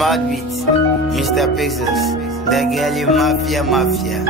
Mad Beat, Mr. Pixels, the girly mafia mafia.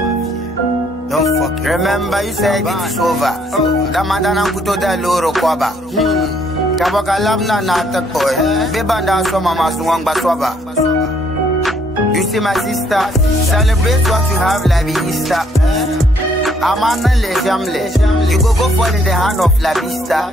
Don't fuck it. Remember you said it is over. Hmm. The man done kuto the loro kwaba. Hmm. Kabaka love na na eh? the boy. Bebanda so mama suwang baswaba. You see my sister, celebrate what you have like Easter. Eh? I'm an jamle. You go go fall in the hand of La Vista.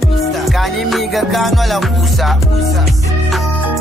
Kani miga kano la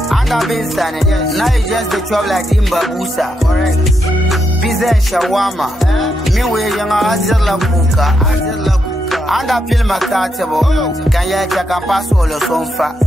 pusa. Anda bin sane. Now you just the chop like Imba Busa. Pizza and shawarma. Me we young azir la buka. Anda pil makatabo. Can you check and pass all the sofa?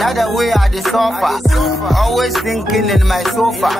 Now the way I the sofa. Always thinking in my sofa.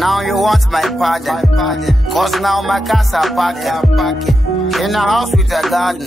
Now you want my pardon. Cause now my cars are packing. In a house with a garden.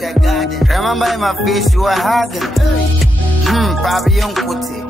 Remember in my face you were hugging. Hmm, pavillon kuti.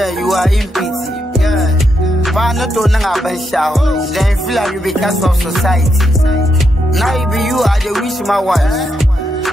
Yeah, you are in pity. But not to nang ben shout. Then feel like you because of society. Now be you, I dey wish my wife.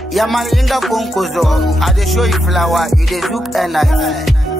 Yeah, man, inga konkozo. I dey show you flower, you dey look and nice.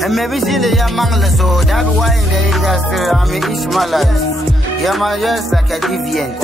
And maybe see the young man so that's why in the industry I'm in Ishmaelite. Yeah, man, just like a deviant.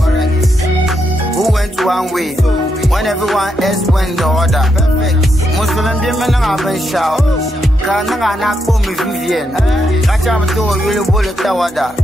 Who went one way when everyone else went the other. Muslim women are been shout. Kana na ko mi Vivian. Kacha mto yule bole tawada.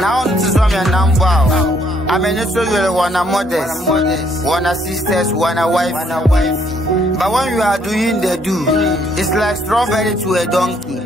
Now this is what I'm number. I mean, it's so you want a mothers, want a sisters, want a wife. But when you are doing the do, it's like strawberry to a donkey.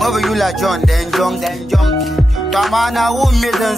Over you like John, then John, then John. Tamana who made them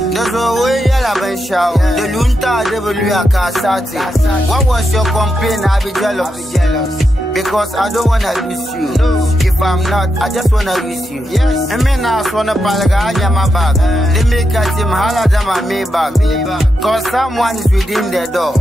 There's a way yellow and shout. The lunta devil you are casati. What was your complaint? I be jealous. Because I don't wanna lose you. If I'm not, I just wanna lose you. Yes. And me now wanna palaga I my bag. They make a team holla them my Maybach. Cause someone is within the door.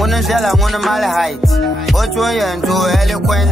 Wanna sell I wanna mile height. What way and to eloquent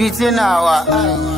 diet. Sweet in our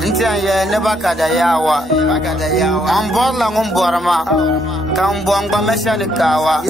until you never kada yawa. I'm born long on Borama. Come bonga meshanikawa.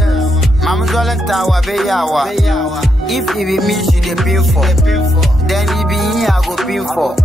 Mama Dolan Tower be yawa. If it be me, she dey pay for. Then it be me, I go pay for.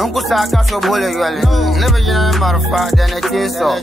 Uncle Saka so bole yole. Never you know marfa, then a chainsaw.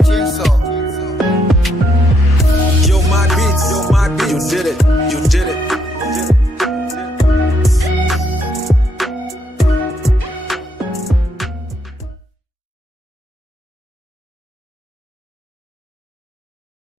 Yo, my beats, yo, my beats. You did it, you did it.